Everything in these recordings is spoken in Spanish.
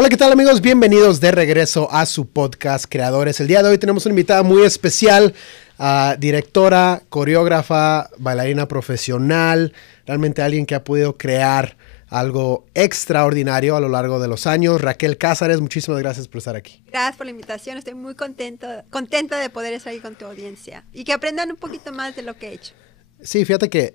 Hola, ¿qué tal amigos? Bienvenidos de regreso a su podcast Creadores. El día de hoy tenemos una invitada muy especial, uh, directora, coreógrafa, bailarina profesional, realmente alguien que ha podido crear algo extraordinario a lo largo de los años. Raquel Cázares, muchísimas gracias por estar aquí. Gracias por la invitación, estoy muy contento, contenta de poder estar aquí con tu audiencia y que aprendan un poquito más de lo que he hecho. Sí, fíjate que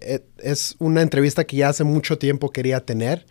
eh, es una entrevista que ya hace mucho tiempo quería tener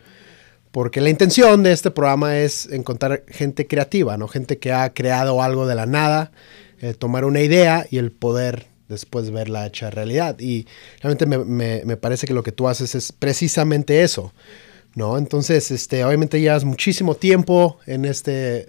porque la intención de este programa es encontrar gente creativa, ¿no? Gente que ha creado algo de la nada, eh, tomar una idea y el poder después verla hecha realidad. Y realmente me, me, me, parece que lo que tú haces es precisamente eso, ¿no? Entonces, este, obviamente llevas muchísimo tiempo en este eh,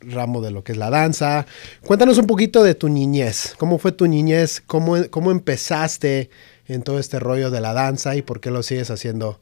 ramo de lo que es la danza. Cuéntanos un poquito de tu niñez. ¿Cómo fue tu niñez? ¿Cómo, cómo empezaste en todo este rollo de la danza y por qué lo sigues haciendo?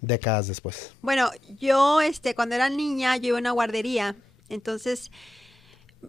Décadas después? Bueno, yo este, cuando era niña, yo iba a una guardería, entonces,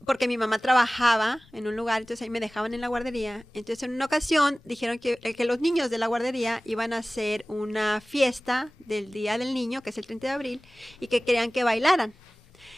porque mi mamá trabajaba en un lugar, entonces ahí me dejaban en la guardería. Entonces, en una ocasión dijeron que, que los niños de la guardería iban a hacer una fiesta del Día del Niño, que es el 30 de abril, y que querían que bailaran.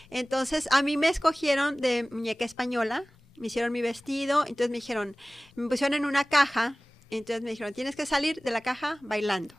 Entonces, a mí me escogieron de muñeca española, me hicieron mi vestido, entonces me dijeron, me pusieron en una caja, entonces me dijeron, tienes que salir de la caja bailando.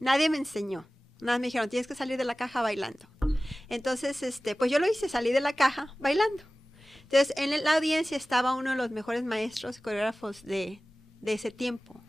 Nadie me enseñó. Nada me dijeron, tienes que salir de la caja bailando. Entonces, este, pues yo lo hice, salí de la caja bailando. Entonces, en la audiencia estaba uno de los mejores maestros coreógrafos de, de ese tiempo.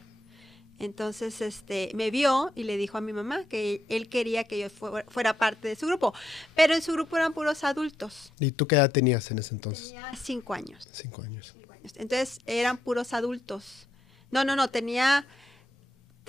Entonces, este, me vio y le dijo a mi mamá que él quería que yo fuera, parte de su grupo. Pero en su grupo eran puros adultos. ¿Y tú qué edad tenías en ese entonces? Tenía cinco años. Cinco años. Cinco años. Entonces, eran puros adultos. No, no, no, tenía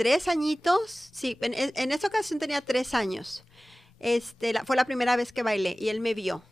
tres añitos, sí, en, en esta ocasión tenía tres años. Este, fue la primera vez que bailé y él me vio.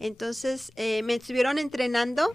Entonces eh, me estuvieron entrenando,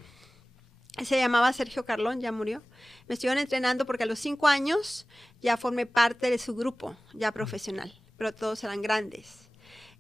se llamaba Sergio Carlón, ya murió. Me estuvieron entrenando porque a los cinco años ya formé parte de su grupo, ya profesional, pero todos eran grandes.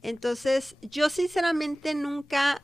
Entonces yo sinceramente nunca,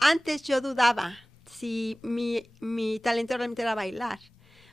antes yo dudaba si mi, mi talento realmente era bailar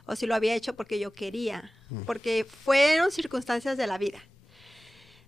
o si lo había hecho porque yo quería, mm. porque fueron circunstancias de la vida.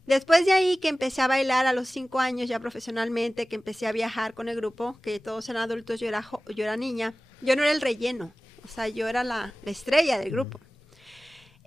Después de ahí que empecé a bailar a los cinco años ya profesionalmente, que empecé a viajar con el grupo, que todos eran adultos, yo era, yo era niña, yo no era el relleno, o sea, yo era la, estrella del grupo.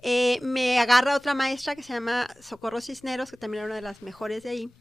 Eh, me agarra otra maestra que se llama Socorro Cisneros, que también era una de las mejores de ahí,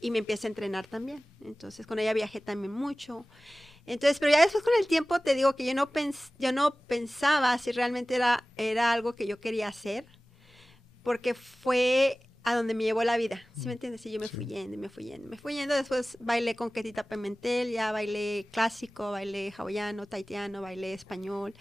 y me empieza a entrenar también. Entonces con ella viajé también mucho. Entonces, pero ya después con el tiempo te digo que yo no, pens yo no pensaba si realmente era, era algo que yo quería hacer, porque fue a donde me llevó la vida, ¿sí me entiendes? Y yo me fui yendo, me fui yendo, me fui yendo, después bailé con Ketita Pimentel, ya bailé clásico, bailé hawaiano, taitiano, bailé español.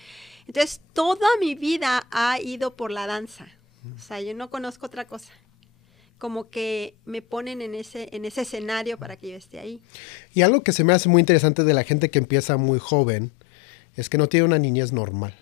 Entonces, toda mi vida ha ido por la danza. O sea, yo no conozco otra cosa como que me ponen en ese, en ese escenario para que yo esté ahí. Y algo que se me hace muy interesante de la gente que empieza muy joven es que no tiene una niñez normal.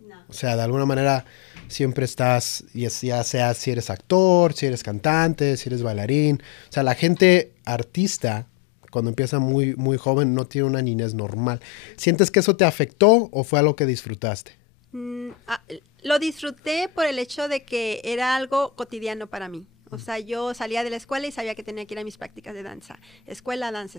No. O sea, de alguna manera siempre estás, ya sea si eres actor, si eres cantante, si eres bailarín. O sea, la gente artista, cuando empieza muy, muy joven, no tiene una niñez normal. ¿Sientes que eso te afectó o fue algo que disfrutaste? Mm, ah, lo disfruté por el hecho de que era algo cotidiano para mí. O sea, yo salía de la escuela y sabía que tenía que ir a mis prácticas de danza. Escuela, danza,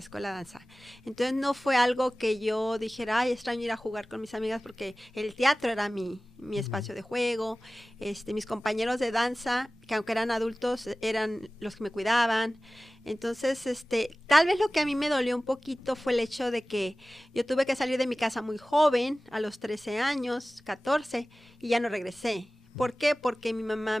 escuela, danza. Entonces no fue algo que yo dijera, ay, extraño ir a jugar con mis amigas porque el teatro era mi, mi espacio de juego. Este, mis compañeros de danza, que aunque eran adultos, eran los que me cuidaban. Entonces, este, tal vez lo que a mí me dolió un poquito fue el hecho de que yo tuve que salir de mi casa muy joven, a los 13 años, 14, y ya no regresé. ¿Por qué? Porque mi mamá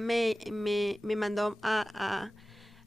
me, me, me mandó a,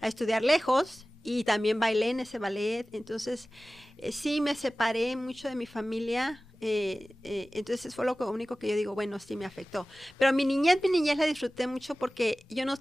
a, estudiar lejos y también bailé en ese ballet. Entonces, eh, sí me separé mucho de mi familia. Eh, eh, entonces fue lo único que yo digo, bueno, sí me afectó. Pero mi niñez, mi niñez la disfruté mucho porque yo no,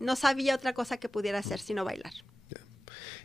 no sabía otra cosa que pudiera hacer sino bailar.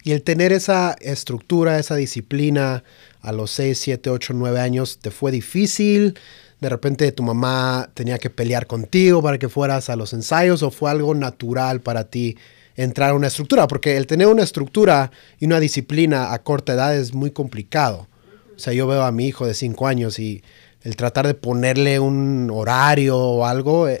Y el tener esa estructura, esa disciplina a los 6, 7, 8, 9 años, ¿te fue difícil? De repente tu mamá tenía que pelear contigo para que fueras a los ensayos o fue algo natural para ti entrar a una estructura? Porque el tener una estructura y una disciplina a corta edad es muy complicado. O sea, yo veo a mi hijo de cinco años y el tratar de ponerle un horario o algo eh,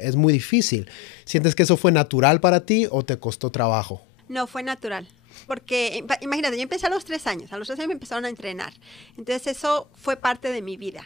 es muy difícil. ¿Sientes que eso fue natural para ti o te costó trabajo? No, fue natural. porque imagínate, yo empecé a los tres años, a los tres años me empezaron a entrenar. Entonces eso fue parte de mi vida.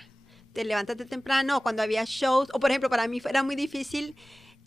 Te levantaste temprano, o cuando había shows, o por ejemplo, para mí era muy difícil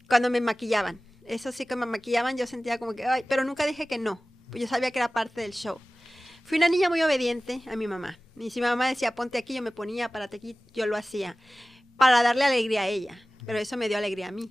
cuando me maquillaban. Eso sí que me maquillaban, yo sentía como que, pero nunca dije que no, pues yo sabía que era parte del show. Fui una niña muy obediente a mi mamá. Y si mi mamá decía, ponte aquí, yo me ponía, párate aquí, yo lo hacía. Para darle alegría a ella. Pero eso me dio alegría a mí.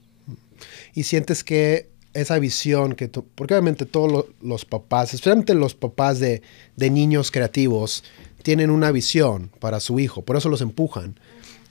Y sientes que esa visión que tú, porque obviamente todos los papás, especialmente los papás de, de, niños creativos, tienen una visión para su hijo, por eso los empujan.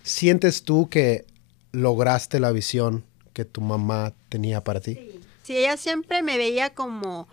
¿Sientes tú que lograste la visión que tu mamá tenía para ti? Sí, ella siempre me veía como,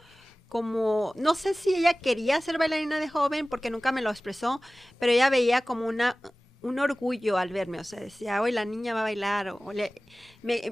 como, no sé si ella quería ser bailarina de joven, porque nunca me lo expresó, pero ella veía como una, un orgullo al verme, o sea, decía, hoy la niña va a bailar, o,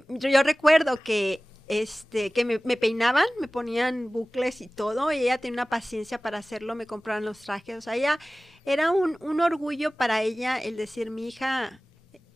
yo recuerdo que este, que me, peinaban, me ponían bucles y todo, y ella tenía una paciencia para hacerlo, me compraban los trajes, o sea, ella era un, un orgullo para ella el decir, mi hija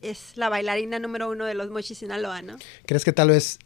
es la bailarina número uno de los Mochis Sinaloa, ¿no? ¿Crees que tal vez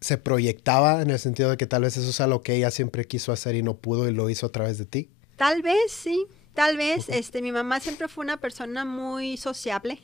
se proyectaba en el sentido de que tal vez eso es algo que ella siempre quiso hacer y no pudo y lo hizo a través de ti? Tal vez, sí, tal vez, este, mi mamá siempre fue una persona muy sociable,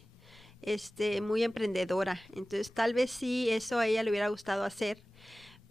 este, muy emprendedora. Entonces, tal vez sí, eso a ella le hubiera gustado hacer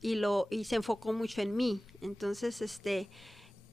y, lo, y se enfocó mucho en mí. Entonces, este,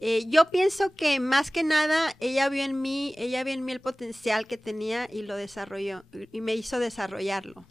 eh, yo pienso que más que nada ella vio en mí, ella vio en mí el potencial que tenía y lo desarrolló y me hizo desarrollarlo.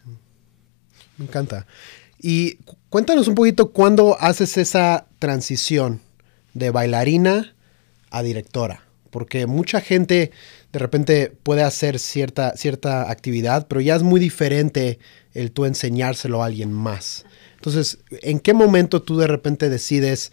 Me encanta. Y cuéntanos un poquito cuándo haces esa transición de bailarina a directora, porque mucha gente de repente puede hacer cierta, cierta actividad, pero ya es muy diferente el tú enseñárselo a alguien más. Entonces, ¿en qué momento tú de repente decides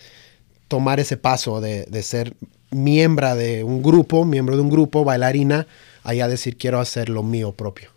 tomar ese paso de, ser miembro de un grupo, miembro de un grupo, bailarina, allá decir quiero hacer lo mío propio?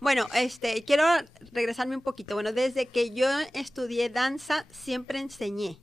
Bueno, este, quiero regresarme un poquito. Bueno, desde que yo estudié danza, siempre enseñé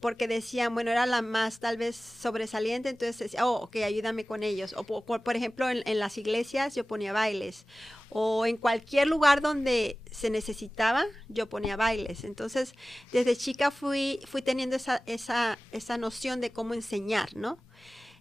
porque decían, bueno, era la más tal vez sobresaliente, entonces decía, oh, ok, ayúdame con ellos. O por, ejemplo, en, las iglesias yo ponía bailes, o en cualquier lugar donde se necesitaba, yo ponía bailes. Entonces, desde chica fui, fui teniendo esa, esa, esa noción de cómo enseñar, ¿no?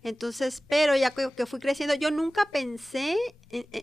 Entonces, pero ya que, fui creciendo, yo nunca pensé,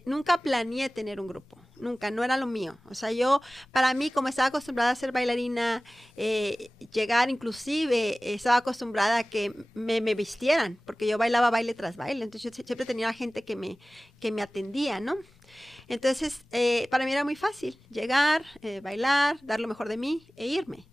nunca planeé tener un grupo nunca, no era lo mío. O sea, yo, para mí, como estaba acostumbrada a ser bailarina, eh, llegar inclusive, estaba acostumbrada a que me, me, vistieran, porque yo bailaba baile tras baile, entonces yo siempre tenía gente que me, que me atendía, ¿no? Entonces, eh, para mí era muy fácil llegar, eh, bailar, dar lo mejor de mí e irme.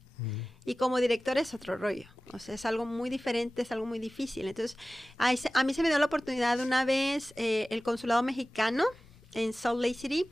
Y como director es otro rollo. O sea, es algo muy diferente, es algo muy difícil. Entonces, a, mí se me dio la oportunidad una vez el consulado mexicano en Salt Lake City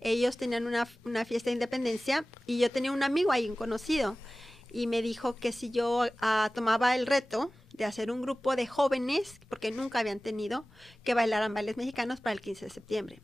ellos tenían una, fiesta de independencia y yo tenía un amigo ahí, un conocido, y me dijo que si yo ah, tomaba el reto de hacer un grupo de jóvenes, porque nunca habían tenido, que bailaran bailes mexicanos para el 15 de septiembre.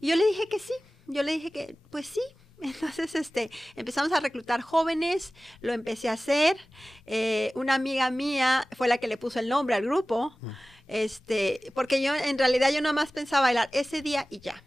Y yo le dije que sí, yo le dije que pues sí. Entonces, este, empezamos a reclutar jóvenes, lo empecé a hacer. Eh, una amiga mía fue la que le puso el nombre al grupo, mm. este, porque yo en realidad yo nada más pensaba bailar ese día y ya.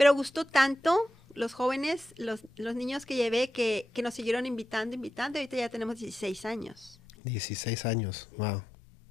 Pero gustó tanto los jóvenes, los, niños que llevé, que, nos siguieron invitando, invitando. Ahorita ya tenemos 16 años. 16 años, wow,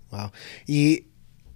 wow. Y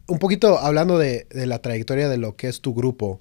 un poquito hablando de, la trayectoria de lo que es tu grupo,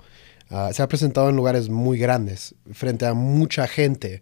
ah, se ha presentado en lugares muy grandes, frente a mucha gente.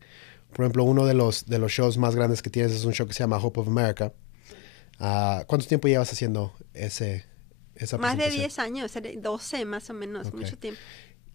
Por ejemplo, uno de los, de los shows más grandes que tienes es un show que se llama Hope of America. Uh, ¿Cuánto tiempo llevas haciendo ese, esa Más de 10 años, 12 más o menos, mucho tiempo.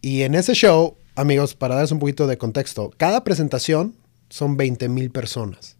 Y en ese show, amigos, para darles un poquito de contexto, cada presentación son 20 mil personas.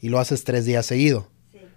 Y lo haces tres días seguido.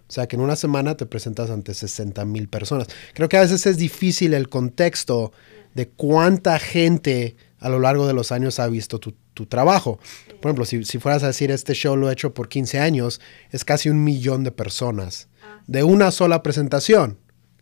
O sea que en una semana te presentas ante 60 mil personas. Creo que a veces es difícil el contexto de cuánta gente a lo largo de los años ha visto tu, trabajo. Por ejemplo, si, si, fueras a decir este show lo he hecho por 15 años, es casi un millón de personas ah. de una sola presentación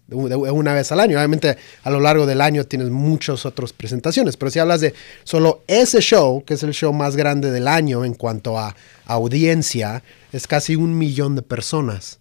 una vez al año. Obviamente a lo largo del año tienes muchas otras presentaciones, pero si hablas de solo ese show, que es el show más grande del año en cuanto a audiencia, es casi un millón de personas.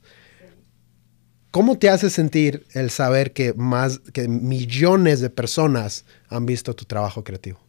¿Cómo te hace sentir el saber que más que millones de personas han visto tu trabajo creativo?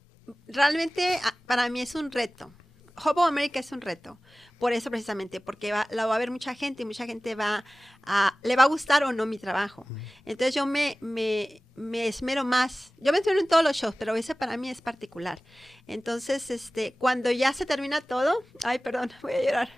Realmente para mí es un reto. Hope of America es un reto, por eso precisamente, porque va, la va a ver mucha gente y mucha gente va a, le va a gustar o no mi trabajo. Entonces yo me, me, me esmero más. Yo me esmero en todos los shows, pero ese para mí es particular. Entonces, este, cuando ya se termina todo, ay, perdón, voy a llorar.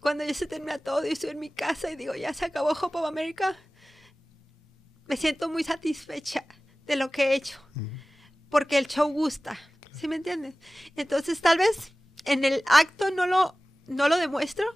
Cuando ya se termina todo y estoy en mi casa y digo, ya se acabó Hope of America, me siento muy satisfecha de lo que he hecho, porque el show gusta, ¿sí me entiendes? Entonces, tal vez en el acto no lo, no lo demuestro,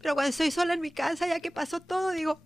pero cuando estoy sola en mi casa, ya que pasó todo, digo,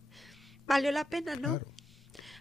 valió la pena, ¿no?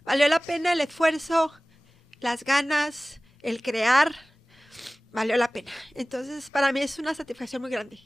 Valió la pena el esfuerzo, las ganas, el crear, valió la pena. Entonces, para mí es una satisfacción muy grande.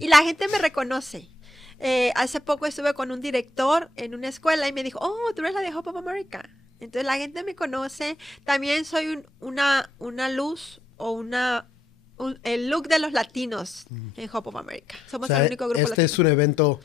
Y la gente me reconoce. Eh, hace poco estuve con un director en una escuela y me dijo, oh, tú eres la de Hope of America. Entonces la gente me conoce. También soy una, una luz o una el look de los latinos en Hope of America. Somos el único grupo Este es un evento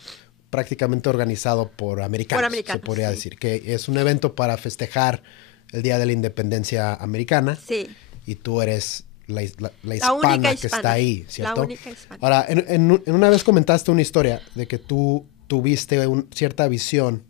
prácticamente organizado por americanos, se podría decir, que es un evento para festejar el Día de la Independencia Americana. Sí. Y tú eres la, hispana que está ahí, ¿cierto? La única hispana. Ahora, en, una vez comentaste una historia de que tú tuviste cierta visión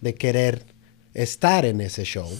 de querer estar en ese show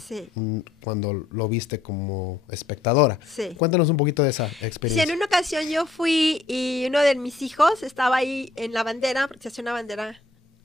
cuando lo viste como espectadora. Sí. Cuéntanos un poquito de esa experiencia. Sí, en una ocasión yo fui y uno de mis hijos estaba ahí en la bandera, porque se hace una bandera,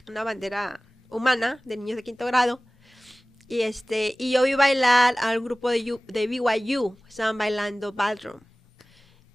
una bandera humana de niños de quinto grado. Y este, y yo vi bailar al grupo de, de BYU, estaban bailando Ballroom.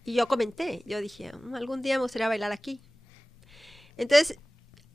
Y yo comenté, yo dije, mm, algún día me gustaría bailar aquí. Entonces,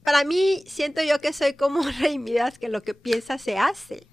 para mí siento yo que soy como Rey Midas, que lo que piensa se hace.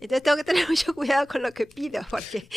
Entonces tengo que tener mucho cuidado con lo que pido, porque,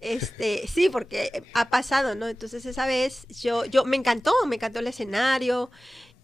este, sí, porque ha pasado, ¿no? Entonces esa vez yo, yo, me encantó, me encantó el escenario,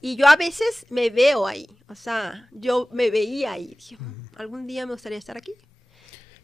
y yo a veces me veo ahí, o sea, yo me veía ahí, dije, algún día me gustaría estar aquí.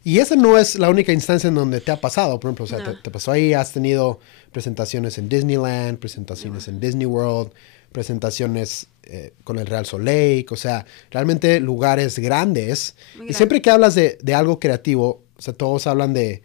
Y esa no es la única instancia en donde te ha pasado, por ejemplo, o sea, te, pasó ahí, has tenido presentaciones en Disneyland, presentaciones en Disney World, presentaciones eh, con el Real Soleil, o sea, realmente lugares grandes. Y siempre que hablas de, algo creativo, o sea, todos hablan de,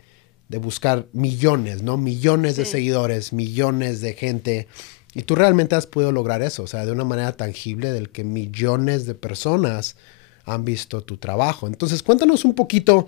buscar millones, ¿no? Millones de seguidores, millones de gente. Y tú realmente has podido lograr eso, o sea, de una manera tangible del que millones de personas han visto tu trabajo. Entonces, cuéntanos un poquito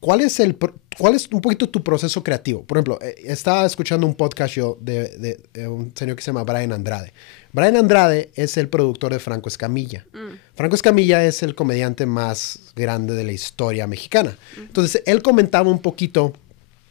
¿Cuál es, el, ¿Cuál es un poquito tu proceso creativo? Por ejemplo, eh, estaba escuchando un podcast yo de, un señor que se llama Brian Andrade. Brian Andrade es el productor de Franco Escamilla. Mm. Franco Escamilla es el comediante más grande de la historia mexicana. Entonces, él comentaba un poquito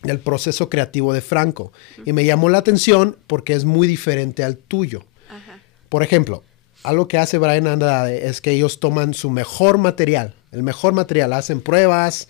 del proceso creativo de Franco y me llamó la atención porque es muy diferente al tuyo. Por ejemplo, algo que hace Brian Andrade es que ellos toman su mejor material, el mejor material, hacen pruebas,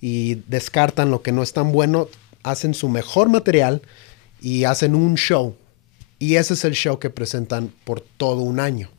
y descartan lo que no es tan bueno, hacen su mejor material y hacen un show. Y ese es el show que presentan por todo un año.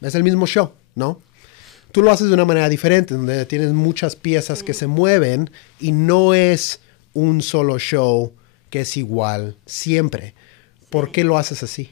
Es el mismo show, ¿no? Tú lo haces de una manera diferente, donde tienes muchas piezas que se mueven y no es un solo show que es igual siempre. ¿Por qué lo haces así?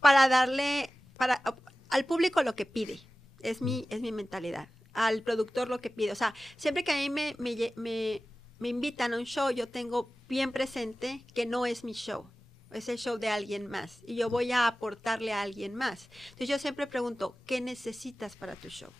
Para darle para, al público lo que pide. Es mi, es mi mentalidad al productor lo que pide. O sea, siempre que a mí me, me, me, invitan a un show, yo tengo bien presente que no es mi show es el show de alguien más y yo voy a aportarle a alguien más. Entonces yo siempre pregunto, ¿qué necesitas para tu show?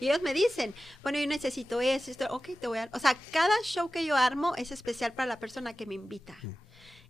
Y ellos me dicen, bueno, yo necesito eso, esto, ok, te voy a... O sea, cada show que yo armo es especial para la persona que me invita. Mm.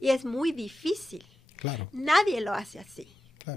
Y es muy difícil. Claro. Nadie lo hace así.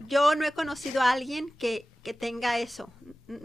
Yo no he conocido a alguien que, tenga eso,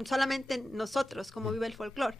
solamente nosotros, como vive el folclore.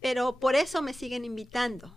Pero por eso me siguen invitando,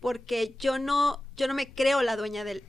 porque yo no, yo no me creo la dueña del,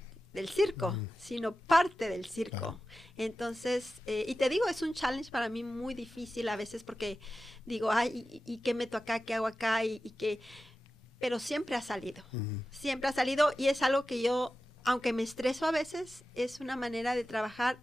circo, sino parte del circo. Entonces, eh, y te digo, es un challenge para mí muy difícil a veces porque digo, ay, ¿y, qué meto acá? ¿Qué hago acá? Y, qué... Pero siempre ha salido, siempre ha salido y es algo que yo, aunque me estreso a veces, es una manera de trabajar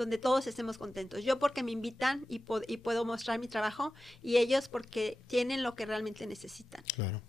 donde todos estemos contentos. Yo porque me invitan y, y, puedo mostrar mi trabajo y ellos porque tienen lo que realmente necesitan. Claro.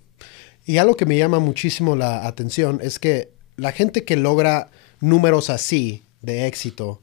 Y algo que me llama muchísimo la atención es que la gente que logra números así de éxito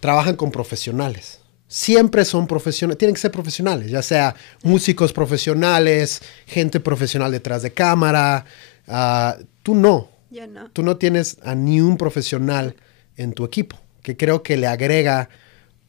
trabajan con profesionales. Siempre son profesionales, tienen que ser profesionales, ya sea músicos profesionales, gente profesional detrás de cámara. Ah, tú no. Yo no. Tú no tienes a ni un profesional en tu equipo, que creo que le agrega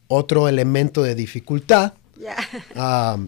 otro elemento de dificultad.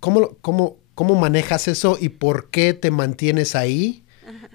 ¿cómo, cómo, cómo manejas eso y por qué te mantienes ahí?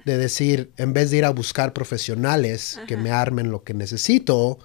De decir, en vez de ir a buscar profesionales que me armen lo que necesito,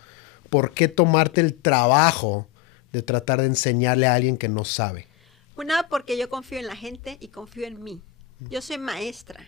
¿por qué tomarte el trabajo de tratar de enseñarle a alguien que no sabe? Una, porque yo confío en la gente y confío en mí. Yo soy maestra.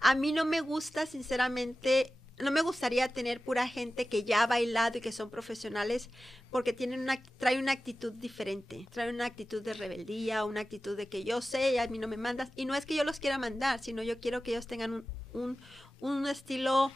A mí no me gusta, sinceramente, no me gustaría tener pura gente que ya ha bailado y que son profesionales porque tienen una, trae una actitud diferente, trae una actitud de rebeldía, una actitud de que yo sé y a mí no me mandas. Y no es que yo los quiera mandar, sino yo quiero que ellos tengan un, un, un estilo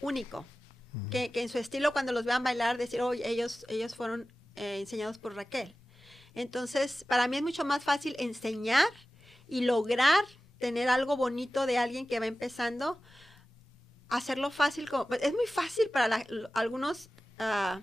único. Que, que, en su estilo cuando los vean bailar decir, oye, ellos, ellos fueron eh, enseñados por Raquel. Entonces, para mí es mucho más fácil enseñar y lograr tener algo bonito de alguien que va empezando, hacerlo fácil. Como, es muy fácil para la, algunos uh,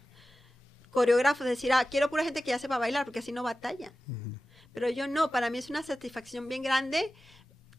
coreógrafos decir, ah, quiero pura gente que ya sepa bailar, porque así no batalla. Uh -huh. Pero yo no, para mí es una satisfacción bien grande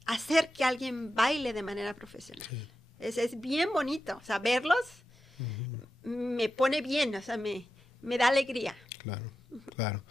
hacer que alguien baile de manera profesional. Sí. Es, es, bien bonito, o sea, verlos uh -huh. me pone bien, o sea, me, me da alegría. Claro, claro.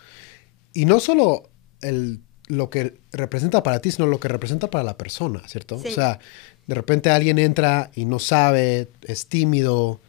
Y no solo el, lo que representa para ti, sino lo que representa para la persona, ¿cierto? Sí. O sea, de repente alguien entra y no sabe, es tímido,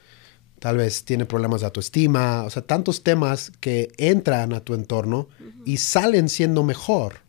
tal vez tiene problemas de autoestima, o sea, tantos temas que entran a tu entorno uh -huh. y salen siendo mejor.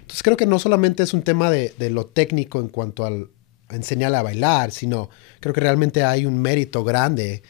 Entonces creo que no solamente es un tema de, de lo técnico en cuanto al, a enseñarle a bailar, sino creo que realmente hay un mérito grande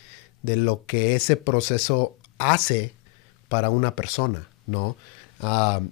de lo que ese proceso hace para una persona, ¿no? Uh,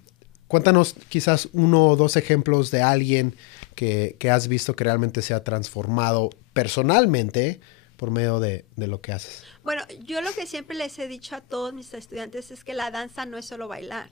cuéntanos quizás uno o dos ejemplos de alguien que, has visto que realmente se ha transformado personalmente por medio de, de, lo que haces. Bueno, yo lo que siempre les he dicho a todos mis estudiantes es que la danza no es solo bailar.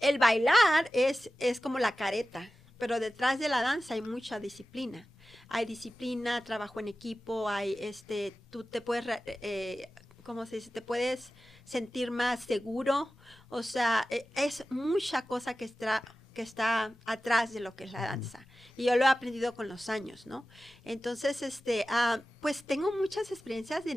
El bailar es, es como la careta, pero detrás de la danza hay mucha disciplina. Hay disciplina, trabajo en equipo, hay este, tú te puedes, eh, ¿cómo se dice? Te puedes sentir más seguro. O sea, e, es mucha cosa que está, que está atrás de lo que es la danza. Y yo lo he aprendido con los años, ¿no? Entonces, este, uh, pues tengo muchas experiencias de,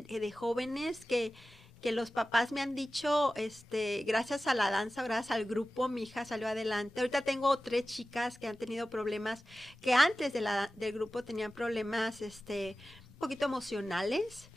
de jóvenes que, que los papás me han dicho, este, gracias a la danza, gracias al grupo, mi hija salió adelante. Ahorita tengo tres chicas que han tenido problemas, que antes de la, del grupo tenían problemas, este, un poquito emocionales.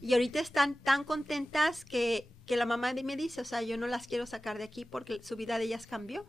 Y ahorita están tan contentas que, que la mamá me dice, o sea, yo no las quiero sacar de aquí porque su vida de ellas cambió.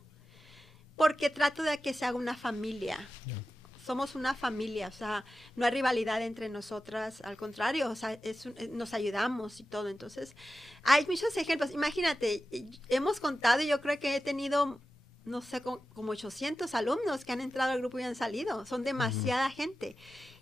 Porque trato de que se haga una familia. Yeah. Somos una familia, o sea, no hay rivalidad entre nosotras, al contrario, o sea, es un, nos ayudamos y todo. Entonces, hay muchos ejemplos. Imagínate, hemos contado, yo creo que he tenido, no sé, como 800 alumnos que han entrado al grupo y han salido. Son demasiada uh -huh. gente.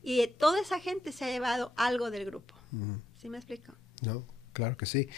Y toda esa gente se ha llevado algo del grupo. Uh -huh. ¿Sí me explico? No, claro que sí.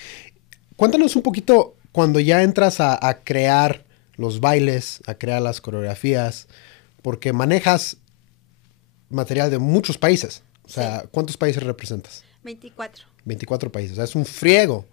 Cuéntanos un poquito cuando ya entras a, a, crear los bailes, a crear las coreografías, porque manejas material de muchos países. O sea, sí. ¿cuántos países representas? 24. 24 países. O sea, es un friego.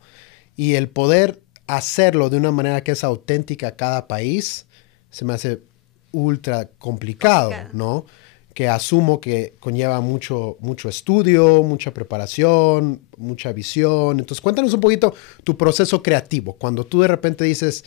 Y el poder hacerlo de una manera que es auténtica a cada país se me hace ultra complicado, complicado. ¿no? que asumo que conlleva mucho, mucho estudio, mucha preparación, mucha visión. Entonces, cuéntanos un poquito tu proceso creativo. Cuando tú de repente dices,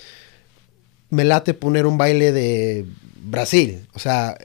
me late poner un baile de Brasil. O sea,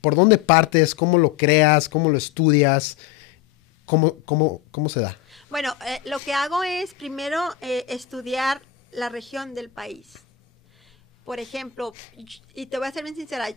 ¿por dónde partes? ¿Cómo lo creas? ¿Cómo lo estudias? ¿Cómo, cómo, cómo se da? Bueno, eh, lo que hago es primero eh, estudiar la región del país. Por ejemplo, y te voy a ser bien sincera,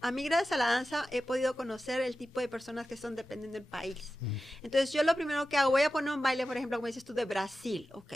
a mí gracias a la danza he podido conocer el tipo de personas que son dependiendo del país. Mm. Entonces yo lo primero que hago, voy a poner un baile, por ejemplo, como dices tú, de Brasil, ok.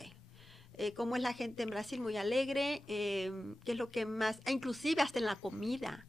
Eh, cómo es la gente en Brasil, muy alegre, eh, qué es lo que más, inclusive hasta en la comida.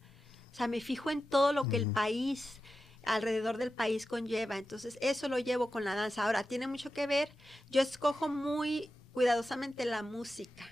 O sea, me fijo en todo lo que el país, alrededor del país conlleva. Entonces eso lo llevo con la danza. Ahora, tiene mucho que ver, yo escojo muy cuidadosamente la música.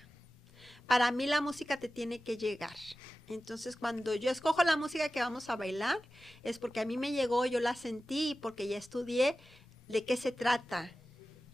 Para mí la música te tiene que llegar. Entonces, cuando yo escojo la música que vamos a bailar, es porque a mí me llegó, yo la sentí, porque ya estudié de qué se trata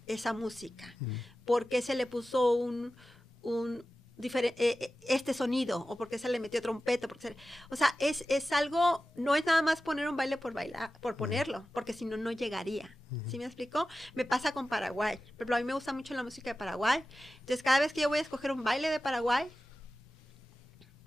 esa música. Mm. ¿Por qué se le puso un, un, difere- eh, eh, este sonido o porque se le metió trompeta. Porque se le- o sea, es, es algo, no es nada más poner un baile por bailar, por ponerlo, porque si no, no llegaría. ¿Sí me explico? Me pasa con Paraguay. Por ejemplo, a mí me gusta mucho la música de Paraguay. Entonces, cada vez que yo voy a escoger un baile de Paraguay,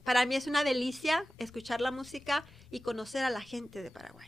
para mí es una delicia escuchar la música y conocer a la gente de Paraguay.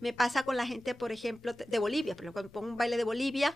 Me pasa con la gente, por ejemplo, de Bolivia. Pero cuando pongo un baile de Bolivia,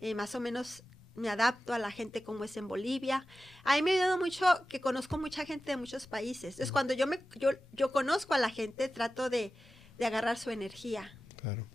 eh, más o menos me adapto a la gente como es en Bolivia. A mí me ha ayudado mucho que conozco mucha gente de muchos países. Entonces, cuando yo, me, yo, yo conozco a la gente, trato de, de agarrar su energía. Claro,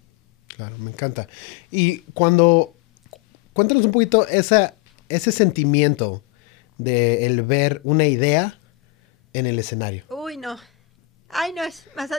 claro, me encanta. Y cuando, cuéntanos un poquito esa, ese sentimiento de el ver una idea en el escenario. Uy, no. Ay, no, es más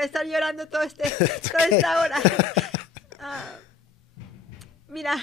a estar llorando todo este, toda esta hora. Ah, mira,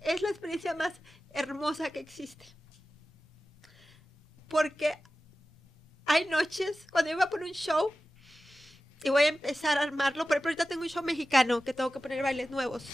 es la experiencia más hermosa que existe. Porque hay noches cuando yo voy a poner un show y voy a empezar a armarlo. Por ejemplo, ahorita tengo un show mexicano que tengo que poner bailes nuevos.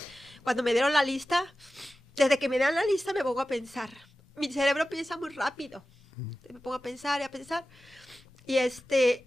Cuando me dieron la lista, desde que me dieron la lista me pongo a pensar. Mi cerebro piensa muy rápido. Me pongo a pensar y a pensar. Y este.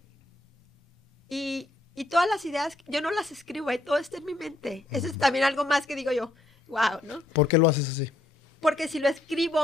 Y, y todas las ideas, yo no las escribo, todo está en mi mente. Eso es también algo más que digo yo, wow, ¿no? ¿Por qué lo haces así? Porque si lo escribo,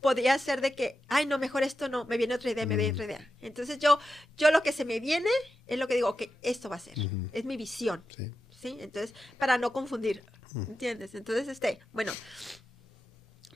podría ser de que, ay, no, mejor esto no, me viene otra idea, me viene otra idea. Entonces yo, yo lo que se me viene es lo que digo, ok, esto va a ser, Ujú. es mi visión, Sí. ¿sí? Entonces, para no confundir, ¿entiendes? Entonces, este, bueno,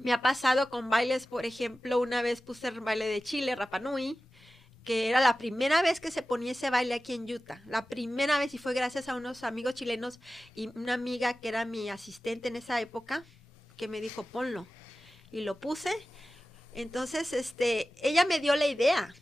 me ha pasado con bailes, por ejemplo, una vez puse el baile de Chile, Rapanui, que era la primera vez que se ponía ese baile aquí en Utah. La primera vez y fue gracias a unos amigos chilenos y una amiga que era mi asistente en esa época que me dijo, ponlo. Y lo puse. Entonces, este, ella me dio la idea.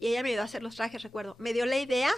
Y ella me dio a hacer los trajes, recuerdo. Me dio la idea.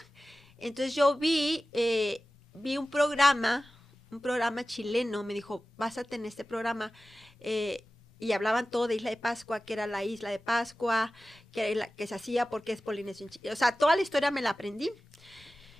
Entonces yo vi, eh, vi un programa, un programa chileno. Me dijo, básate en este programa. eh, y hablaban todo de Isla de Pascua, que era la isla de Pascua, que, la- que se hacía porque es Polinesio en Chile. O sea, toda la historia me la aprendí.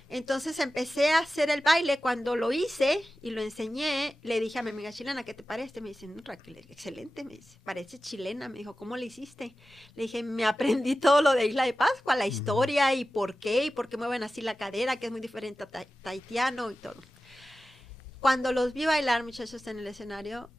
Entonces empecé a hacer el baile. Cuando lo hice y lo enseñé, le dije a mi amiga chilena, ¿qué te parece? Me dice, "No, Raquel, excelente, me dice, parece chilena. Me dijo, ¿cómo lo hiciste? Le dije, me aprendí todo lo de Isla de Pascua, la historia y por qué, y por qué mueven así la cadera, que es muy diferente a ta- tahitiano y todo. Cuando los vi bailar, muchachos, en el escenario,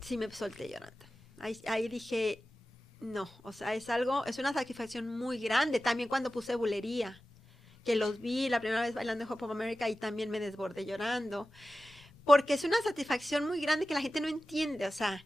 sí me solté llorando. Ahí, ahí dije, no, o sea, es algo, es una satisfacción muy grande. También cuando puse bulería, que los vi la primera vez bailando en Hop of America y también me desbordé llorando. Porque es una satisfacción muy grande que la gente no entiende, o sea,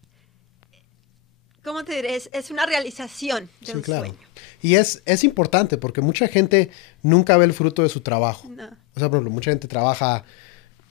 ¿cómo te diré? Es, es una realización de Sí, un claro. sueño. Y es, es importante porque mucha gente nunca ve el fruto de su trabajo. No. O sea, por ejemplo, mucha gente trabaja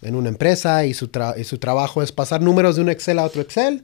en una empresa y su, tra- y su trabajo es pasar números de un Excel a otro Excel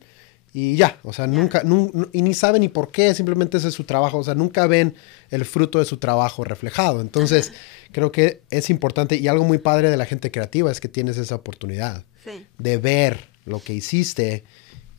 y ya. O sea, nunca, nun- nu- y ni saben ni por qué, simplemente ese es su trabajo. O sea, nunca ven el fruto de su trabajo reflejado. Entonces, creo que es importante y algo muy padre de la gente creativa es que tienes esa oportunidad Sí. de ver lo que hiciste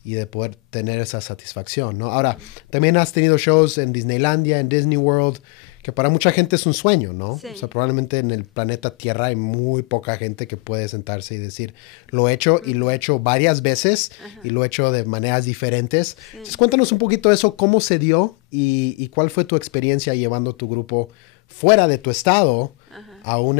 y de poder tener esa satisfacción, ¿no? Ahora, también has tenido shows en Disneylandia, en Disney World, que para mucha gente es un sueño, ¿no? Sí. O sea, probablemente en el planeta Tierra hay muy poca gente que puede sentarse y decir, lo he hecho y lo he hecho varias veces y lo he hecho de maneras diferentes. Entonces, cuéntanos un poquito eso, cómo se dio y, y cuál fue tu experiencia llevando tu grupo fuera de tu estado a un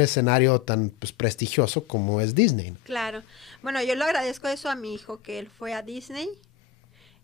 escenario tan pues, prestigioso como es Disney. Claro. Bueno, yo le agradezco eso a mi hijo, que él fue a Disney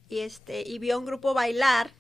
y este y vio un grupo bailar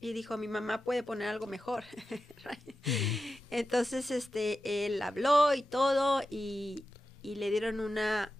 y dijo, mi mamá puede poner algo mejor. Entonces, este, él habló y todo y, y le dieron una,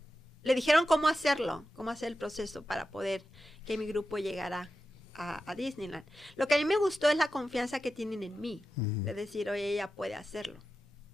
le dijeron cómo hacerlo, cómo hacer el proceso para poder que mi grupo llegara a, a Disneyland. Lo que a mí me gustó es la confianza que tienen en mí, de decir, oye, ella puede hacerlo.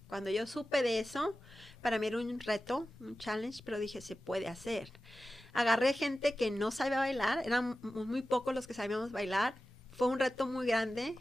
Cuando yo supe de eso, para mí era un reto, un challenge, pero dije, se puede hacer. Agarré gente que no sabía bailar, eran mu- muy pocos los que sabíamos bailar. Fue un reto muy grande.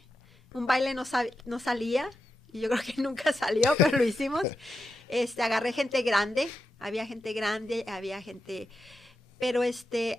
Un baile no, no salía, y yo creo que nunca salió, pero lo hicimos. Este, agarré gente grande, había gente grande, había gente... Pero este,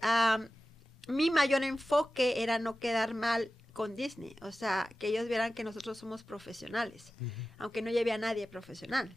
mi mayor enfoque era no quedar mal con Disney, o sea, que ellos vieran que nosotros somos profesionales, aunque no llevé a nadie profesional,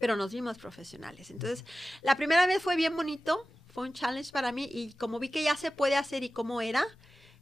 pero nos vimos profesionales. Entonces, la primera vez fue bien bonito, fue un challenge para mí y como vi que ya se puede hacer y cómo era,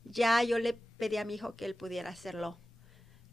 ya yo le pedí a mi hijo que él pudiera hacerlo,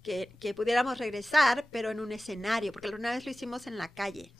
que, que pudiéramos regresar, pero en un escenario, porque una vez lo hicimos en la calle.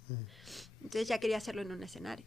Entonces ya quería hacerlo en un escenario.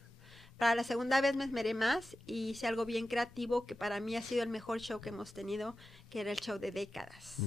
Para la segunda vez me esmeré más y hice algo bien creativo que para mí ha sido el mejor show que hemos tenido, que era el show de décadas.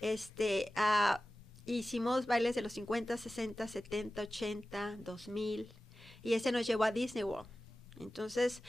Este, ah, hicimos bailes de los 50, 60, 70, 80, 2000 y ese nos llevó a Disney World. Entonces,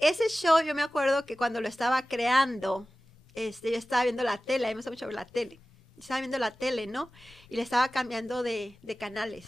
ese show yo me acuerdo que cuando lo estaba creando, este, yo estaba viendo la tele, a mí me gusta mucho ver la tele. Estaba viendo la tele, ¿no? Y le estaba cambiando de, de canales.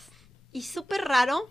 Y súper raro,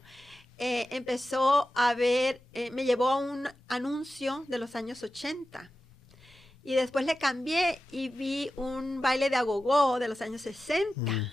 eh, empezó a ver, eh, me llevó a un anuncio de los años 80. Y después le cambié y vi un baile de agogó de los años 60. Mm.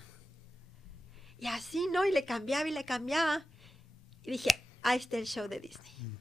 Y así, ¿no? Y le cambiaba y le cambiaba. Y dije, ahí está el show de Disney. Mm.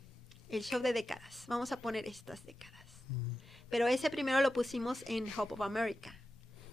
El show de décadas. Vamos a poner estas décadas. Mm. Pero ese primero lo pusimos en Hope of America.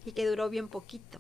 Y que duró bien poquito.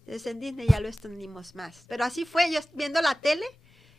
Entonces en Disney ya lo extendimos más. Pero así fue, yo viendo la tele,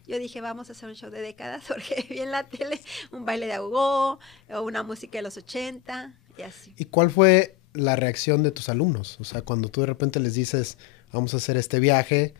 yo dije, vamos a hacer un show de décadas, porque vi en la tele un baile de agogó, o una música de los 80, y así. ¿Y cuál fue la reacción de tus alumnos? O sea, cuando tú de repente les dices, vamos a hacer este viaje,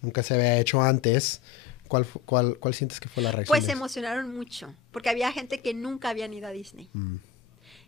nunca se había hecho antes, ¿cuál, cuál, cuál sientes que fue la reacción? Pues se emocionaron mucho, porque había gente que nunca habían ido a Disney. Mm.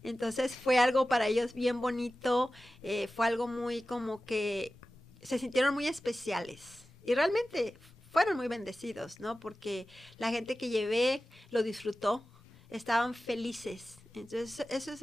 Entonces fue algo para ellos bien bonito, eh, fue algo muy como que se sintieron muy especiales. Y realmente fueron muy bendecidos, ¿no? Porque la gente que llevé lo disfrutó, estaban felices. Entonces, eso es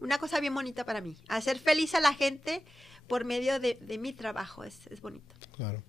una cosa bien bonita para mí. Hacer feliz a la gente por medio de, mi trabajo es, bonito. Claro.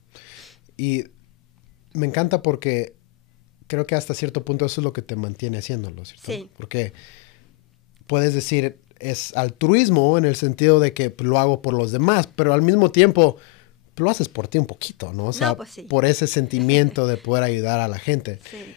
Y me encanta porque creo que hasta cierto punto eso es lo que te mantiene haciéndolo, ¿cierto? Sí. Porque puedes decir, es altruismo en el sentido de que lo hago por los demás, pero al mismo tiempo lo haces por ti un poquito, ¿no? O sea, pues por ese sentimiento de poder ayudar a la gente. Sí.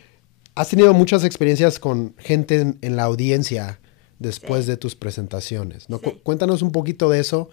Has tenido muchas experiencias con gente en, la audiencia después de tus presentaciones, ¿no? Cuéntanos un poquito de eso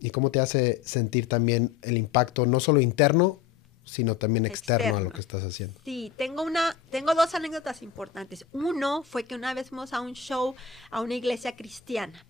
y cómo te hace sentir también el impacto no solo interno, sino también externo, a lo que estás haciendo. Sí, tengo una, tengo dos anécdotas importantes. Uno fue que una vez fuimos a un show a una iglesia cristiana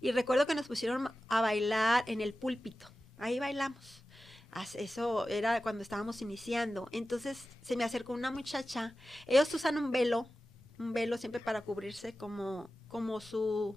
y recuerdo que nos pusieron a bailar en el púlpito ahí bailamos. Eso era cuando estábamos iniciando. Entonces se me acercó una muchacha. Ellos usan un velo, un velo siempre para cubrirse como, como su,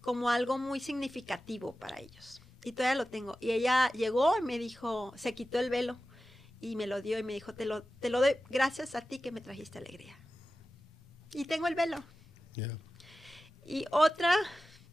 como algo muy significativo para ellos. Y todavía lo tengo. Y ella llegó y me dijo, se quitó el velo y me lo dio y me dijo, te lo, te lo doy gracias a ti que me trajiste alegría. Y tengo el velo. Y otra,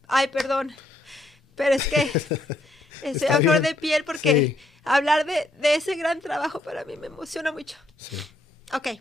ay, perdón, pero es que Estoy a flor de piel porque hablar de, ese gran trabajo para mí me emociona mucho. Sí. Ok.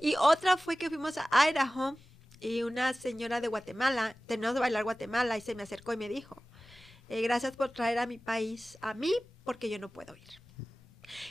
Y otra fue que fuimos a Idaho y una señora de Guatemala, tenemos de bailar Guatemala y se me acercó y me dijo, eh, gracias por traer a mi país a mí porque yo no puedo ir.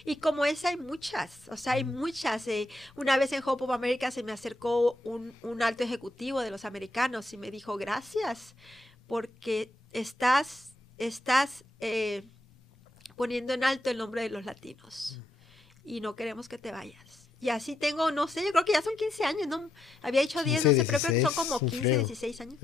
Y como esa hay muchas, o sea, hay muchas. Eh, una vez en Hope of America se me acercó un, un, alto ejecutivo de los americanos y me dijo, gracias, porque estás estás eh, poniendo en alto el nombre de los latinos y no queremos que te vayas. Y así tengo, no sé, yo creo que ya son 15 años, ¿no? Había dicho 10, no sé, pero creo que son como 15, 16 años.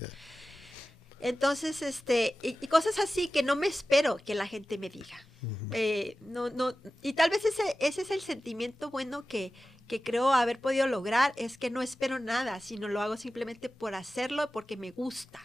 Entonces, este, y, cosas así que no me espero que la gente me diga. Eh, no, no, y tal vez ese, ese es el sentimiento bueno que, que creo haber podido lograr, es que no espero nada, sino lo hago simplemente por hacerlo, porque me gusta.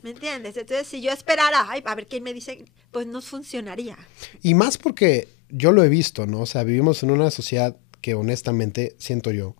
¿Me entiendes? Entonces, si yo esperara, ay, a ver quién me dice, pues no funcionaría. Y más porque yo lo he visto, ¿no? O sea, vivimos en una sociedad que honestamente, siento yo,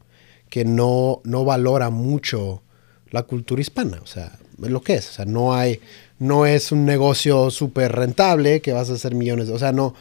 que no, no valora mucho la cultura hispana. O sea, lo que es. O sea, no hay, no es un negocio súper rentable que vas a hacer millones. o sea, no,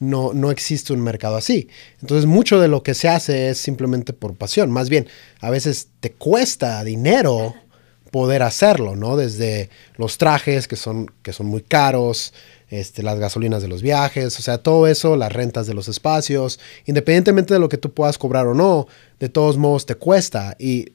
no, no existe un mercado así. Entonces, mucho de lo que se hace es simplemente por pasión. Más bien, a veces te cuesta dinero poder hacerlo, ¿no? Desde los trajes que son, que son muy caros, este, las gasolinas de los viajes, o sea, todo eso, las rentas de los espacios, independientemente de lo que tú puedas cobrar o no, de todos modos te cuesta. Y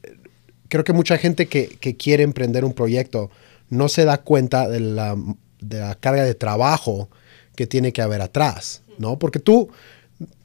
creo que mucha gente que, quiere emprender un proyecto no se da cuenta de la, de la carga de trabajo que tiene que haber atrás, ¿no? Porque tú,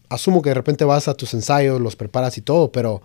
asumo que de repente vas a tus ensayos, los preparas y todo, pero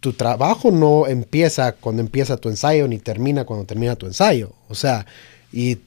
tu trabajo no empieza cuando empieza tu ensayo ni termina cuando termina tu ensayo. O sea, y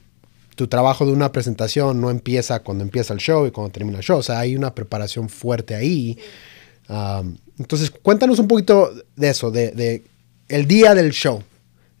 tu trabajo de una presentación no empieza cuando empieza el show y cuando termina el show. O sea, hay una preparación fuerte ahí. entonces, cuéntanos un poquito de eso, de, de, el día del show,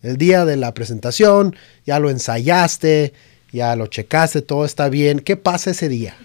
el día de la presentación, ya lo ensayaste, ya lo checaste, todo está bien. ¿Qué pasa ese día?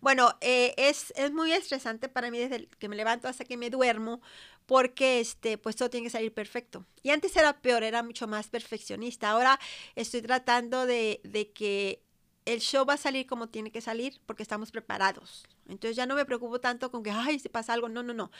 Bueno, eh, es, es, muy estresante para mí desde que me levanto hasta que me duermo, porque este, pues todo tiene que salir perfecto. Y antes era peor, era mucho más perfeccionista. Ahora estoy tratando de, de que el show va a salir como tiene que salir porque estamos preparados. Entonces ya no me preocupo tanto con que, ay, si pasa algo. No, no, no.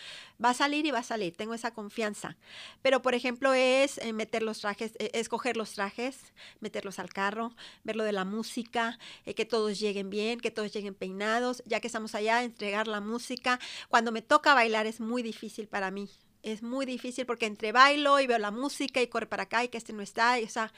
Va a salir y va a salir. Tengo esa confianza. Pero, por ejemplo, es eh, meter los trajes, eh, escoger los trajes, meterlos al carro, ver lo de la música, eh, que todos lleguen bien, que todos lleguen peinados. Ya que estamos allá, entregar la música. Cuando me toca bailar es muy difícil para mí. Es muy difícil porque entre bailo y veo la música y corre para acá y que este no está. O sea,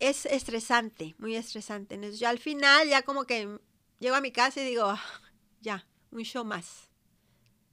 es estresante, muy estresante. Entonces, yo al final ya como que llego a mi casa y digo, ah, ya, un show más,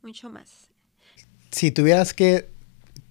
un show más. Si tuvieras que,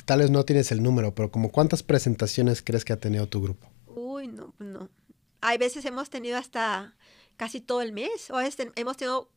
tal vez no tienes el número, pero como cuántas presentaciones crees que ha tenido tu grupo? Uy, no, no. Hay veces hemos tenido hasta casi todo el mes, o hemos tenido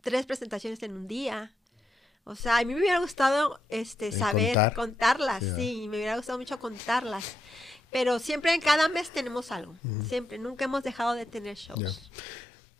tres presentaciones en un día. O sea, a mí me hubiera gustado este, saber contarlas, sí, me hubiera gustado mucho contarlas. Pero siempre en cada mes tenemos algo. Siempre, nunca hemos dejado de tener shows.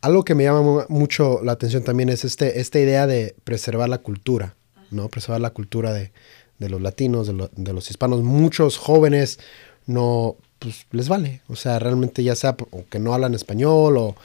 Algo que me llama mucho la atención también es este, esta idea de preservar la cultura, ¿no? Preservar la cultura de, los latinos, de, los hispanos. Muchos jóvenes no, pues les vale. O sea, realmente ya sea que no hablan español o,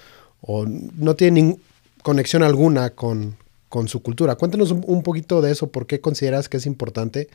no tienen conexión alguna con, con su cultura. Cuéntanos un, poquito de eso, por qué consideras que es importante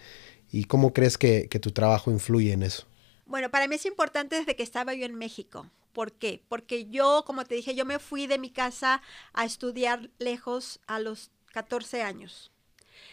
y cómo crees que tu trabajo influye en eso. Bueno, para mí es importante desde que estaba yo en México. ¿Por qué? Porque yo, como te dije, yo me fui de mi casa a estudiar lejos a los 14 años.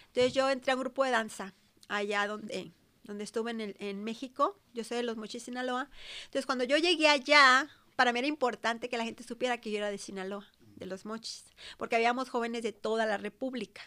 Entonces yo entré a un grupo de danza allá donde, donde estuve en, en México. Yo soy de los Mochis, Sinaloa. Entonces cuando yo llegué allá, para mí era importante que la gente supiera que yo era de Sinaloa, de los Mochis, porque habíamos jóvenes de toda la República.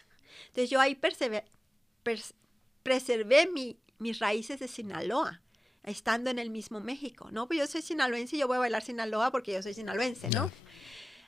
Entonces yo ahí preservé mis raíces de Sinaloa estando en el mismo México, ¿no? Pues yo soy sinaloense y yo voy a bailar Sinaloa porque yo soy sinaloense, ¿no?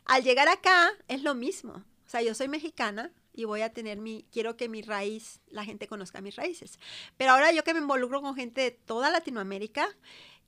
Al llegar acá es lo mismo. O sea, yo soy mexicana y voy a tener mi, quiero que mi raíz, la gente conozca mis raíces. Pero ahora yo que me involucro con gente de toda Latinoamérica,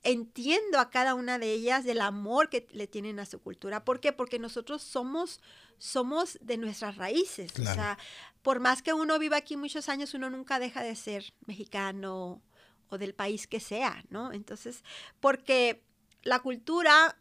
entiendo a cada una de ellas del amor que le tienen a su cultura. ¿Por qué? Porque nosotros somos, somos de nuestras raíces. O sea, por más que uno viva aquí muchos años, uno nunca deja de ser mexicano, o del país que sea, ¿no? Entonces, porque la cultura,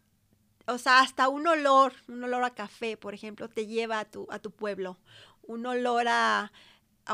o sea, hasta un olor, un olor a café, por ejemplo, te lleva a tu, a tu pueblo, un olor a,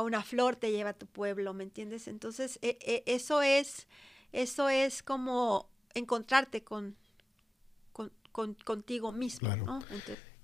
una flor te lleva a tu pueblo, ¿me entiendes? Entonces, e, e, eso es, eso es como encontrarte con, con, contigo mismo, ¿no?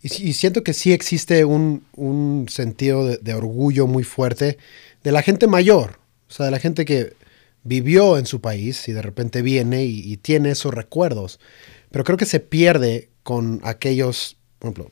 y, siento que sí existe un, sentido de, de orgullo muy fuerte de la gente mayor, o sea, de la gente que vivió en su país y de repente viene y, tiene esos recuerdos. Pero creo que se pierde con aquellos, por ejemplo,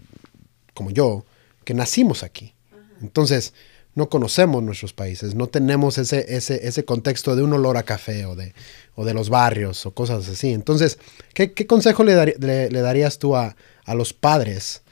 como yo, que nacimos aquí. Entonces, no conocemos nuestros países, no tenemos ese, ese, ese contexto de un olor a café o de, o de los barrios o cosas así. Entonces, ¿qué, consejo le, le, le, darías tú a, a los padres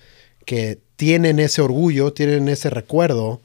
que tienen ese orgullo, tienen ese recuerdo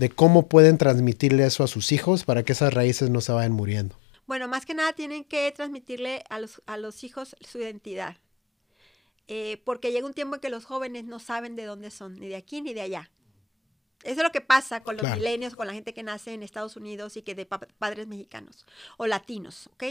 de cómo pueden transmitirle eso a sus hijos para que esas raíces no se vayan muriendo. Bueno, más que nada tienen que transmitirle a los, a los hijos su identidad. Eh, porque llega un tiempo en que los jóvenes no saben de dónde son, ni de aquí ni de allá. Eso es lo que pasa con los milenios, con la gente que nace en Estados Unidos y que de padres mexicanos o latinos, ¿ok?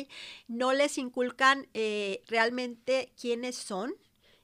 No les inculcan eh, realmente quiénes son,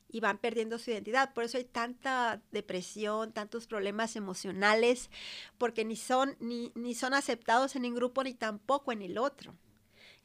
y van perdiendo su identidad. Por eso hay tanta depresión, tantos problemas emocionales, porque ni son, ni, ni son aceptados en un grupo ni tampoco en el otro.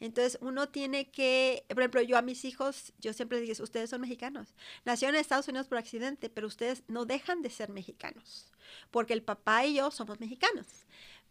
Entonces uno tiene que, por ejemplo, yo a mis hijos, yo siempre les digo, ustedes son mexicanos. Nacieron en Estados Unidos por accidente, pero ustedes no dejan de ser mexicanos, porque el papá y yo somos mexicanos.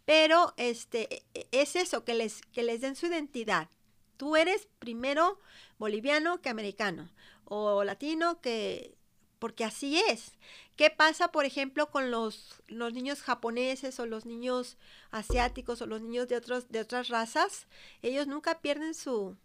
Pero este, e, e, es eso, que les, que les den su identidad. Tú eres primero boliviano que americano o latino que porque así es. ¿Qué pasa, por ejemplo, con los, los niños japoneses o los niños asiáticos o los niños de, otros, de otras razas? Ellos nunca pierden su,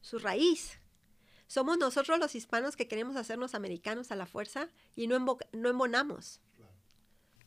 su raíz. Somos nosotros los hispanos que queremos hacernos americanos a la fuerza y no, no embonamos.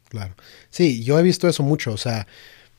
Claro. Sí, yo he visto eso mucho. O sea,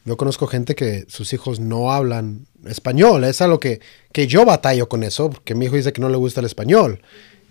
yo conozco gente que sus hijos no hablan español. Es algo que, que yo batallo con eso, porque mi hijo dice que no le gusta el español.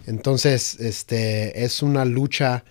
Entonces, este, es una lucha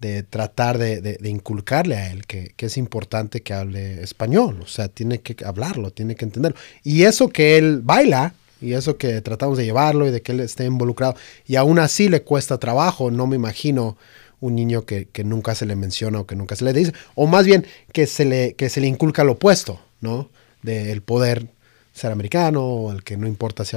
de tratar de, de, inculcarle a él que, que, es importante que hable español. O sea, tiene que hablarlo, tiene que entenderlo. Y eso que él baila, y eso que tratamos de llevarlo y de que él esté involucrado, y aún así le cuesta trabajo, no me imagino un niño que, nunca se le menciona o que nunca se le dice, o más bien que se le, que se le inculca lo opuesto, ¿no? Del poder ser americano o el que no importa si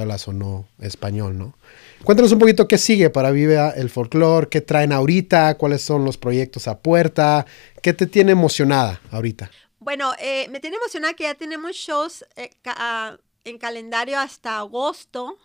hablas o no español, ¿no? Cuéntanos un poquito qué sigue para Vive el Folklore, qué traen ahorita, cuáles son los proyectos a puerta, qué te tiene emocionada ahorita. Bueno, eh, me tiene emocionada que ya tenemos shows eh, ah, en calendario hasta agosto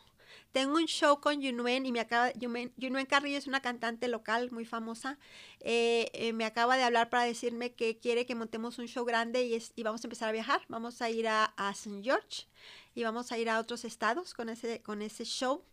tengo un show con Yunuen y me acaba, Yunuen, Carrillo es una cantante local muy famosa. Eh, eh, me acaba de hablar para decirme que quiere que montemos un show grande y, y vamos a empezar a viajar. Vamos a ir a, a St. George y vamos a ir a otros estados con ese, con ese show.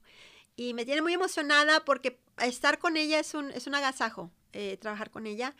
Y me tiene muy emocionada porque estar con ella es un, es un agasajo, eh, trabajar con ella.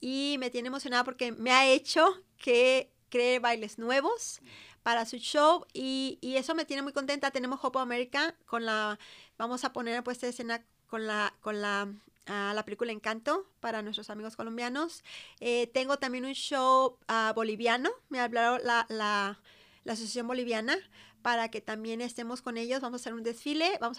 Y me tiene emocionada porque me ha hecho que cree bailes nuevos para su show y, eso me tiene muy contenta. Tenemos Hope America con la, vamos a poner puesta de escena con la, con la, ah, la película Encanto para nuestros amigos colombianos. Eh, tengo también un show uh, boliviano, me hablaron la, la, la Asociación Boliviana para que también estemos con ellos. Vamos a hacer un desfile, vamos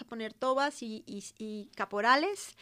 a poner tobas y, y, caporales.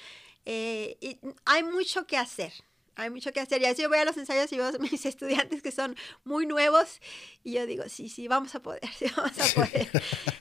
Eh, y hay mucho que hacer hay mucho que hacer. Y así yo voy a los ensayos y veo a mis estudiantes que son muy nuevos y yo digo, sí, sí, vamos a poder, sí, vamos a poder.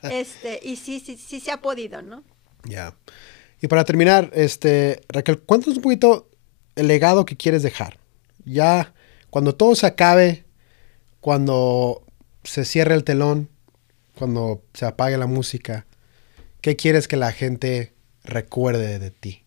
este, y sí, sí, sí se ha podido, ¿no? Ya. Y para terminar, este, Raquel, cuéntanos un poquito el legado que quieres dejar. Ya, cuando todo se acabe, cuando se cierre el telón, cuando se apague la música, ¿qué quieres que la gente recuerde de ti?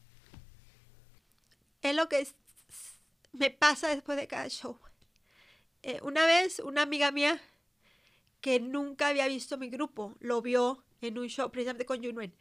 Es lo que me pasa después de cada show. Eh, una vez una amiga mía que nunca había visto mi grupo, lo vio en un show precisamente con Junwen.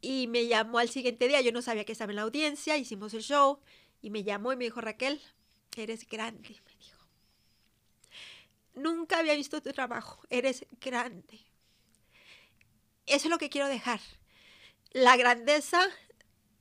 Y me llamó al siguiente día, yo no sabía que estaba en la audiencia, hicimos el show y me llamó y me dijo, Raquel, eres grande, me dijo. Nunca había visto tu trabajo, eres grande. Eso es lo que quiero dejar. La grandeza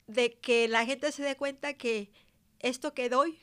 de que la gente se dé cuenta que esto que doy,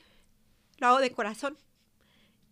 lo hago de corazón.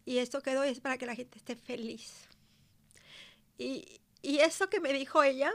Y esto que doy es para que la gente esté feliz. Y, eso que me dijo ella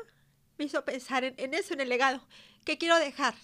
me hizo pensar en, eso, en el legado. ¿Qué quiero dejar?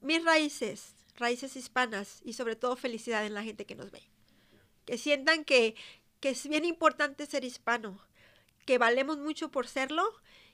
Mis raíces, raíces hispanas y sobre todo felicidad en la gente que nos ve. Que sientan que, que es bien importante ser hispano, que valemos mucho por serlo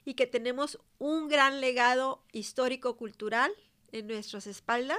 y que tenemos un gran legado histórico-cultural en nuestras espaldas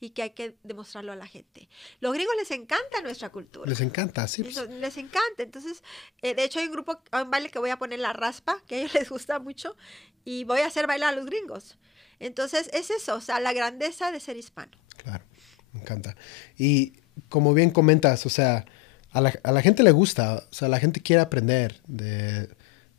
y que hay que demostrarlo a la gente. Los gringos les encanta nuestra cultura. Les encanta, sí. Les, encanta. Entonces, eh, de hecho hay un grupo, un baile que voy a poner la raspa, que a ellos les gusta mucho, y voy a hacer bailar a los gringos. Entonces, es eso, o sea, la grandeza de ser hispano. Claro, me encanta. Y como bien comentas, o sea, a la, a la gente le gusta, o sea, la gente quiere aprender de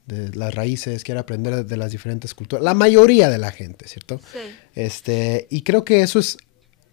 de las raíces, quiere aprender de las diferentes culturas. La mayoría de la gente, ¿cierto? Sí. Este, y creo que eso es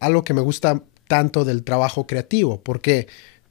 algo que me gusta tanto del trabajo creativo, porque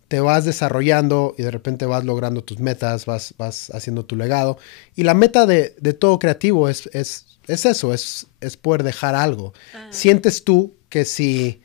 te vas desarrollando y de repente vas logrando tus metas, vas, vas haciendo tu legado. Y la meta de, todo creativo es, es, es, eso, es, es poder dejar algo. Ah. ¿Sientes tú que si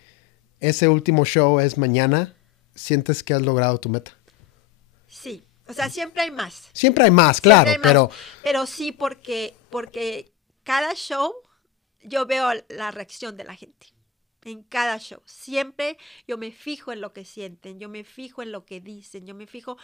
ese último show es mañana, sientes que has logrado tu meta? Sí, o sea, siempre hay más. Siempre hay más, claro, pero... Pero sí, porque, porque cada show yo veo la reacción de la gente. En cada show. Siempre yo me fijo en lo que sienten, yo me fijo en lo que dicen, yo me fijo.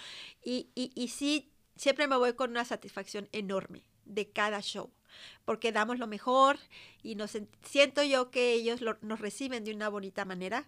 Y, y, y sí, siempre me voy con una satisfacción enorme de cada show porque damos lo mejor y nos siento yo que ellos nos reciben de una bonita manera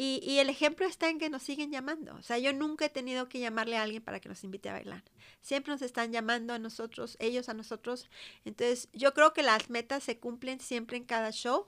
y, el ejemplo está en que nos siguen llamando. O sea, yo nunca he tenido que llamarle a alguien para que nos invite a bailar. Siempre nos están llamando a nosotros, ellos a nosotros. Entonces, yo creo que las metas se cumplen siempre en cada show,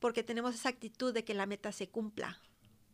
porque tenemos esa actitud de que la meta se cumpla.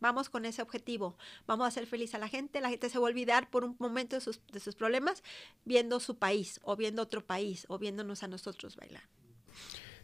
Vamos con ese objetivo, vamos a hacer feliz a la gente, la gente se va a olvidar por un momento de sus, de sus problemas viendo su país o viendo otro país o viéndonos a nosotros bailar.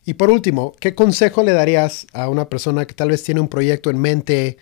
Y por último, ¿qué consejo le darías a una persona que tal vez tiene un proyecto en mente,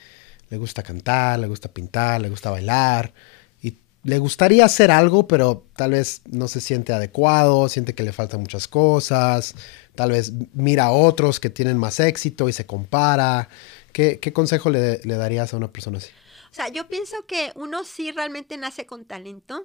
le gusta cantar, le gusta pintar, le gusta bailar, y le gustaría hacer algo, pero tal vez no se siente adecuado, siente que le faltan muchas cosas, tal vez mira a otros que tienen más éxito y se compara? ¿Qué, consejo le, le darías a una persona así? O sea, yo pienso que uno sí realmente nace con talento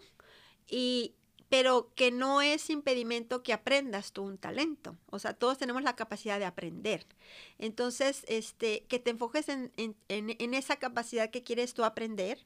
y pero que no es impedimento que aprendas tú un talento. O sea, todos tenemos la capacidad de aprender. Entonces, este, que te enfoques en, en, esa capacidad que quieres tú aprender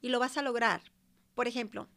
y lo vas a lograr. Por ejemplo,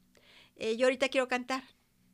eh, yo ahorita quiero cantar.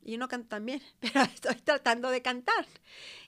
Y no canto tan bien, pero estoy tratando de cantar.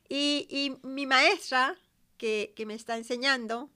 Y, y mi maestra, que, que, me está enseñando,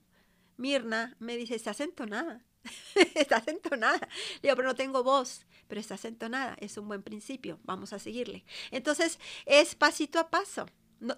Mirna, me dice, estás entonada. estás entonada. Le digo, pero no tengo voz pero estás entonada, es un buen principio, vamos a seguirle. Entonces, es pasito a paso.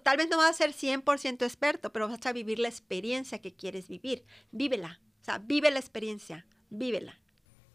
Tal vez no vas a ser 100% experto, pero vas a vivir la experiencia que quieres vivir. Vívela, o sea, vive la experiencia, vívela.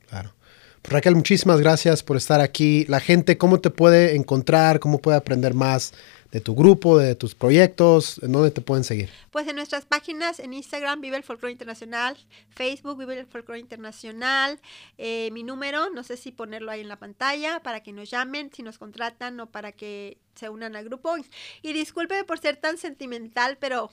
Claro. Pues Raquel, muchísimas gracias por estar aquí. La gente, ¿cómo te puede encontrar? ¿Cómo puede aprender más de tu grupo, de tus proyectos? ¿En dónde te pueden seguir? Pues en nuestras páginas, en Instagram, Vive el Folclore Internacional, Facebook, Vive el Folclore Internacional, eh, mi número, no sé si ponerlo ahí en la pantalla para que nos llamen, si nos contratan o para que se unan al grupo. Y discúlpeme por ser tan sentimental, pero,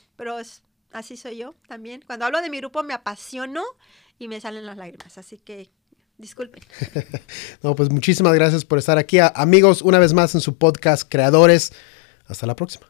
pero es, así soy yo también. Cuando hablo de mi grupo me apasiono y me salen las lágrimas, así que disculpen. no, pues muchísimas gracias por estar aquí. Amigos, una vez más en su podcast Creadores. Hasta la próxima.